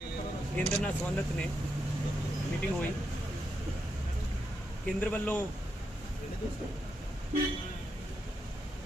ਕੇਂਦਰ ਨਾਲ ਸੰਬੰਧਿਤ ਨੇ ਮੀਟਿੰਗ ਹੋਈ। ਕੇਂਦਰ ਵੱਲੋਂ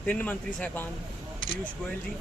ਤਿੰਨ ਮੰਤਰੀ ਸਾਹਿਬਾਨ ਪਿਊਸ਼ ਗੋਇਲ ਜੀ,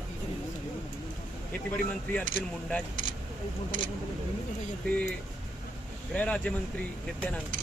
ਖੇਤੀਬਾੜੀ ਮੰਤਰੀ ਅਰਜੁਨ ਮੁੰਡਾ ਜੀ ਤੇ ਗ੍ਰਹਿ ਰਾਜ ਮੰਤਰੀ ਨਿਤਿਆਨੰਦ।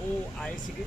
ਉਹ ਆਏ ਸੀਗੇ।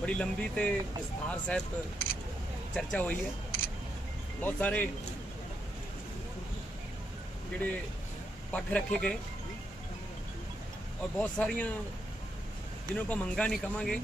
ਬੜੀ ਲੰਬੀ ਤੇ ਵਿਸਥਾਰ ਸਹਿਤ ਚਰਚਾ ਹੋਈ ਹੈ। ਬਹੁਤ ਸਾਰੇ ਜਿਹੜੇ ਪੱਖ ਰੱਖੇ ਗਏ। ਔਰ ਬਹੁਤ ਸਾਰੀਆਂ ਜਿਹਨੂੰ ਆਪਾਂ ਮੰਗਾਂ ਨਹੀਂ ਕਵਾਂਗੇ,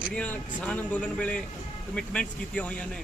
ਜਿਹੜੀਆਂ ਕਿਸਾਨ ਅੰਦੋਲਨ ਵੇਲੇ ਕਮਿਟਮੈਂਟਸ ਕੀਤੀਆਂ ਹੋਈਆਂ ਨੇ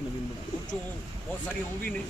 ਉਹ 'ਚੋਂ ਬਹੁਤ ਸਾਰੀਆਂ ਉਹ ਵੀ ਨੇ।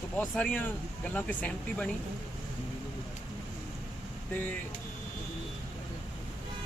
ਸੋ ਬਹੁਤ ਸਾਰੀਆਂ ਗੱਲਾਂ ਤੇ ਸਹਿਮਤੀ ਬਣੀ। ਤੇ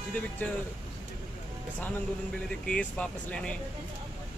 ਜਿਹਦੇ ਵਿੱਚ ਕਿਸਾਨ ਅੰਦੋਲਨ ਵੇਲੇ ਦੇ ਕੇਸ ਵਾਪਸ ਲੈਣੇ,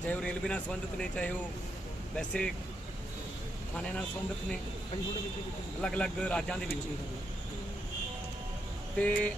ਚਾਹੇ ਉਹ ਰੇਲਵੇ ਨਾਲ ਸੰਬੰਧਿਤ ਨੇ, ਚਾਹੇ ਉਹ ਵੈਸੇ ਥਾਣਿਆਂ ਨਾਲ ਸੰਬੰਧਿਤ ਨੇ ਅਲੱਗ-ਅਲੱਗ ਰਾਜਾਂ ਦੇ ਵਿੱਚ। ਤੇ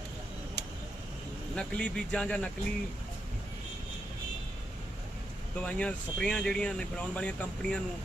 ਨਕਲੀ ਬੀਜਾਂ ਜਾਂ ਨਕਲੀ ਦਵਾਈਆਂ, ਸਪਰੇਆਂ ਜਿਹੜੀਆਂ ਨੇ, ਬਣਾਉਣ ਵਾਲੀਆਂ ਕੰਪਨੀਆਂ ਨੂੰ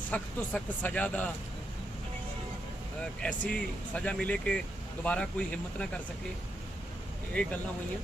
ਸਖਤ ਤੋਂ ਸਖਤ ਸਜ਼ਾ ਦਾ ਐਸੀ ਸਜ਼ਾ ਮਿਲੇ ਕਿ ਦੁਬਾਰਾ ਕੋਈ ਹਿੰਮਤ ਨਾ ਕਰ ਸਕੇ। ਇਹ ਗੱਲਾਂ ਹੋਈਆਂ।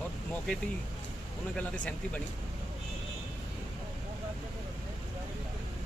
ਔਰ ਮੌਕੇ ਤੇ ਹੀ ਉਹਨਾਂ ਗੱਲਾਂ ਤੇ ਸਹਿਮਤੀ ਬਣੀ।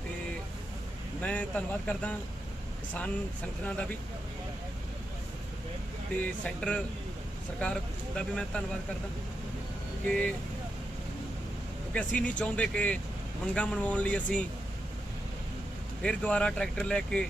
ਤੇ ਮੈਂ ਧੰਨਵਾਦ ਕਰਦਾ ਕਿਸਾਨ ਸੰਗਠਨਾਂ ਦਾ ਵੀ ਤੇ ਸੈਂਟਰ ਸਰਕਾਰ ਦਾ ਵੀ ਮੈਂ ਧੰਨਵਾਦ ਕਰਦਾ ਕਿ ਕਿਉਂਕਿ ਅਸੀਂ ਨਹੀਂ ਚਾਹੁੰਦੇ ਕਿ ਮੰਗਾਂ ਮਨਵਾਉਣ ਲਈ ਅਸੀਂ ਫਿਰ ਦੁਬਾਰਾ ਟਰੈਕਟਰ ਲੈ ਕੇ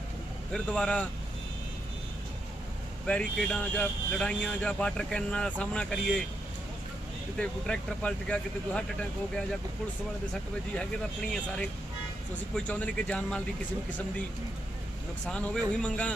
ਫਿਰ ਦੁਬਾਰਾ ਬੈਰੀਕੇਡਾਂ ਜਾਂ ਲੜਾਈਆਂ ਜਾਂ ਵਾਟਰ ਕੈਨਾਂ ਦਾ ਸਾਹਮਣਾ ਕਰੀਏ। ਕਿਤੇ ਕੋਈ ਟਰੈਕਟਰ ਪਲਟ ਗਿਆ, ਕਿਤੇ ਕੋਈ ਹਾਰਟ ਅਟੈਕ ਹੋ ਗਿਆ ਜਾਂ ਕੋਈ ਪੁਲਿਸ ਵਾਲੇ ਦੇ ਸੱਟ ਵੱਜੀ, ਹੈਗੇ ਤਾਂ ਆਪਣੀ ਹੈ ਸਾਰੇ। ਸੋ ਅਸੀਂ ਕੋਈ ਚਾਹੁੰਦੇ ਨਹੀਂ ਕਿ ਜਾਨ ਮਾਲ ਦੀ ਕਿਸੇ ਵੀ ਕਿਸਮ ਦੀ ਨੁਕਸਾਨ ਹੋਵੇ, ਉਹੀ ਮੰਗਾਂ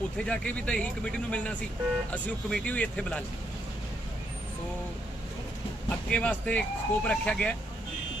ਉੱਥੇ ਜਾ ਕੇ ਵੀ ਤਾਂ ਇਹੀ ਕਮੇਟੀ ਨੂੰ ਮਿਲਣਾ ਸੀ। ਅਸੀਂ ਉਹ ਕਮੇਟੀ ਵੀ ਇੱਥੇ ਬੁਲਾ ਲਈ। ਸੋ ਅੱਗੇ ਵਾਸਤੇ ਸਕੋਪ ਰੱਖਿਆ ਗਿਆ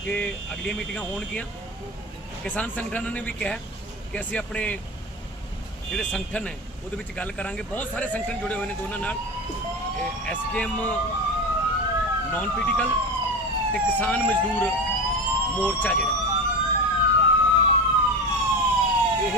ਕਿ ਅਗਲੀਆਂ ਮੀਟਿੰਗਾਂ ਹੋਣਗੀਆਂ। ਕਿਸਾਨ ਸੰਗਠਨਾਂ ਨੇ ਵੀ ਕਿਹਾ ਕਿ ਅਸੀਂ ਆਪਣੇ ਜਿਹੜੇ ਸੰਗਠਨ ਹੈ, ਉਹਦੇ ਵਿੱਚ ਗੱਲ ਕਰਾਂਗੇ। ਬਹੁਤ ਸਾਰੇ ਸੰਗਠਨ ਜੁੜੇ ਹੋਏ ਨੇ ਦੋਨਾਂ ਨਾਲ। ਐਸਕੇਐਮ ਨਾਨ ਪੋਲੀਟੀਕਲ ਤੇ ਕਿਸਾਨ ਮਜ਼ਦੂਰ ਮੋਰਚਾ ਜਿਹੜਾ। ਇਹ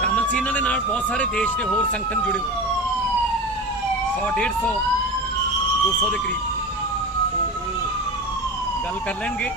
ਸ਼ਾਮਲ ਸੀ ਇਹਨਾਂ ਦੇ ਨਾਲ, ਬਹੁਤ ਸਾਰੇ ਦੇਸ਼ ਦੇ ਹੋਰ ਸੰਗਠਨ ਜੁੜੇ ਹੋਏ। 100 150 200 ਦੇ ਕਰੀਬ। ਗੱਲ ਕਰ ਲੈਣਗੇ।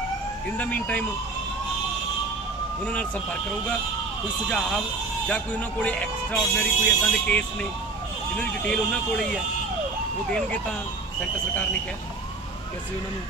ਇਨ ਦਾ ਮੀਨ ਟਾਈਮ ਉਹਨਾਂ ਨਾਲ ਸੰਪਰਕ ਰਹੂਗਾ। ਕੋਈ ਸੁਝਾਅ ਜਾਂ ਕੋਈ ਉਹਨਾਂ ਕੋਲੇ ਐਕਸਟਰਾ ਆਰਡੀਨਰੀ ਕੋਈ ਇਦਾਂ ਦੇ ਕੇਸ ਨੇ ਜਿਨ੍ਹਾਂ ਦੀ ਡਿਟੇਲ ਉਹਨਾਂ ਕੋਲੇ ਹੀ ਹੈ। ਉਹ ਦੇਣਗੇ ਤਾਂ ਸੈਂਟਰ ਸਰਕਾਰ ਨੇ ਕਿਹਾ ਕਿ ਅਸੀਂ ਉਹਨਾਂ ਨੂੰ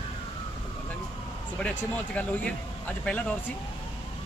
ਕਰ ਲਾਂਗੇ ਸੋ ਬੜੇ ਅੱਛੇ ਮਾਹੌਲ 'ਚ ਗੱਲ ਹੋਈ ਹੈ। ਅੱਜ ਪਹਿਲਾ ਦੌਰ ਸੀ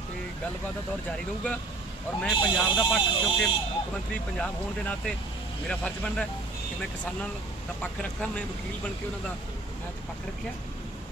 ਤੇ ਗੱਲਬਾਤ ਦਾ ਦੌਰ ਜਾਰੀ ਰਹੂਗਾ ਔਰ ਮੈਂ ਪੰਜਾਬ ਦਾ ਪੱਖ ਕਿਉਂਕਿ ਮੁੱਖ ਮੰਤਰੀ ਪੰਜਾਬ ਹੋਣ ਦੇ ਨਾਤੇ ਮੇਰਾ ਫਰਜ਼ ਬਣਦਾ ਹੈ ਕਿ ਮੈਂ ਕਿਸਾਨਾਂ ਦਾ ਪੱਖ ਰੱਖਾਂ ਮੈਂ ਵਕੀਲ ਬਣ ਕੇ ਉਹਨਾਂ ਦਾ ਮੈਂ ਪੱਖ ਰੱਖਿਆ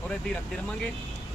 ਔਰ ਇੱਦਾਂ ਹੀ ਰੱਖਦੇ ਰਵਾਂਗੇ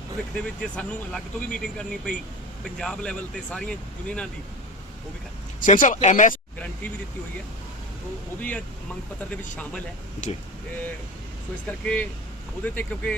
ਭਵਿੱਖ ਦੇ ਵਿੱਚ ਜੇ ਸਾਨੂੰ ਅਲੱਗ ਤੋਂ ਵੀ ਮੀਟਿੰਗ ਕਰਨੀ ਪਈ ਪੰਜਾਬ ਲੈਵਲ ਤੇ ਸਾਰੀਆਂ ਯੂਨੀਅਨਾਂ ਦੀ ਉਹ ਵੀ ਕਰ ਸਿੰਘ ਸਾਹਿਬ ਐਮਐਸ ਗਰੰਟੀ ਵੀ ਦਿੱਤੀ ਹੋਈ ਹੈ। ਉਹ ਵੀ ਮੰਗ ਪੱਤਰ ਦੇ ਵਿੱਚ ਸ਼ਾਮਲ ਹੈ। ਜੀ। ਤੇ ਸੋ ਇਸ ਕਰਕੇ ਉਹਦੇ ਤੇ ਕਿਉਂਕਿ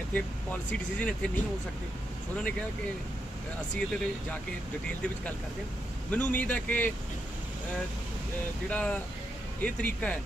ਇੱਥੇ ਪਾਲਿਸੀ ਡਿਸੀਜਨ ਇੱਥੇ ਨਹੀਂ ਹੋ ਸਕਦੇ। ਸੋ ਉਹਨਾਂ ਨੇ ਕਿਹਾ ਕਿ ਅਸੀਂ ਇਹਦੇ ਤੇ ਜਾ ਕੇ ਡਿਟੇਲ ਦੇ ਵਿੱਚ ਗੱਲ ਕਰਦੇ ਹਾਂ। ਮੈਨੂੰ ਉਮੀਦ ਹੈ ਕਿ ਜਿਹੜਾ ਇਹ ਤਰੀਕਾ ਹੈ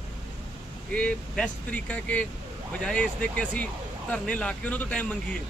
ਇਹ ਬੈਸਟ ਤਰੀਕਾ ਹੈ ਕਿ ਬਜਾਏ ਇਸ ਦੇ ਕਿ ਅਸੀਂ ਧਰਨੇ ਲਾ ਕੇ ਉਹਨਾਂ ਤੋਂ ਟਾਈਮ ਮੰਗੀਏ।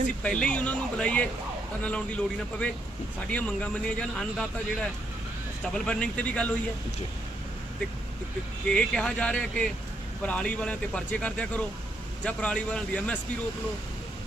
ਅਸੀਂ ਪਹਿਲੇ ਹੀ ਉਹਨਾਂ ਨੂੰ ਬੁਲਾਈਏ ਧਰਨਾ ਲਾਉਣ ਦੀ ਲੋੜ ਹੀ ਨਾ ਪਵੇ। ਸਾਡੀਆਂ ਮੰਗਾਂ ਮੰਨੀਆਂ ਜਾਣ ਅੰਨਦਾਤਾ ਜਿਹੜਾ ਹੈ ਸਟਬਲ ਬਰਨਿੰਗ ਤੇ ਵੀ ਗੱਲ ਹੋਈ ਹੈ। ਜੀ। ਤੇ ਤੇ- ਇਹ ਕਿਹਾ ਜਾ ਰਿਹਾ ਕਿ ਪਰਾਲੀ ਵਾਲਿਆਂ ਤੇ ਪਰਚੇ ਕਰ ਦਿਆ ਕਰੋ ਜਾਂ ਪਰਾਲੀ ਵਾਲਿਆਂ ਦੀ ਐਮਐਸਪੀ ਰੋਕ ਲਓ।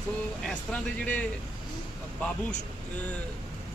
ਸੋ ਇਸ ਤਰ੍ਹਾਂ ਦੇ ਜਿਹੜੇ ਬਾਬੂ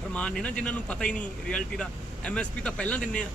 ਫਰਮਾਨ ਨੇ ਨਾ ਜਿਨ੍ਹਾਂ ਨੂੰ ਪਤਾ ਹੀ ਨਹੀਂ ਰਿਐਲਿਟੀ ਦਾ ਐਮਐਸਪੀ ਤਾਂ ਪਹਿਲਾਂ ਦਿੰਨੇ ਆ।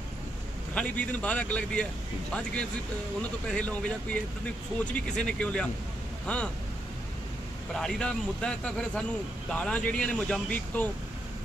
ਪਰਾਲੀ 20 ਦਿਨ ਬਾਅਦ ਅੱਗ ਲੱਗਦੀ ਹੈ। ਅੱਜ ਕਿਵੇਂ ਤੁਸੀਂ ਉਹਨਾਂ ਤੋਂ ਪੈਸੇ ਲਓਗੇ ਜਾਂ ਕੋਈ ਇਦਾਂ ਦੀ ਸੋਚ ਵੀ ਕਿਸੇ ਨੇ ਕਿਉਂ ਲਿਆ? ਹਾਂ। ਪਰਾਲੀ ਦਾ ਮੁੱਦਾ ਤਾਂ ਫਿਰ ਸਾਨੂੰ ਦਾਲਾਂ ਜਿਹੜੀਆਂ ਨੇ ਮੋਜ਼ੰਬੀਕ ਤੋਂ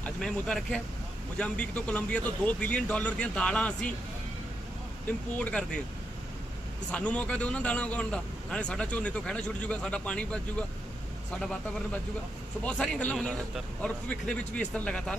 ਅੱਜ ਮੈਂ ਮੁੱਦਾ ਰੱਖਿਆ। ਮੋਜ਼ੰਬੀਕ ਤੋਂ ਕੋਲੰਬੀਆ ਤੋਂ 2 ਬਿਲੀਅਨ ਡਾਲਰ ਦੀਆਂ ਦਾਲਾਂ ਅਸੀਂ ਇੰਪੋਰਟ ਕਰਦੇ ਤੇ ਸਾਨੂੰ ਮੌਕਾ ਦਿਓ ਉਹਨਾਂ ਦਾਲਾਂ ਉਗਾਉਣ ਦਾ। ਨਾਲੇ ਸਾਡਾ ਝੋਨੇ ਤੋਂ ਖੜਾ ਛੁੱਟ ਜਾਊਗਾ ਸਾਡਾ ਪਾਣੀ ਬਚ ਜਾਊਗਾ ਸਾਡਾ ਵਾਤਾਵਰਨ ਬਚ ਜਾਊਗਾ। ਸੋ ਬਹੁਤ ਸਾਰੀਆਂ ਗੱਲਾਂ ਹੋਣੀਆਂ ਔਰ ਭਵਿੱਖ ਦੇ ਵਿੱਚ ਵੀ ਇਸ ਤਰ੍ਹਾਂ ਲਗਾਤਾਰ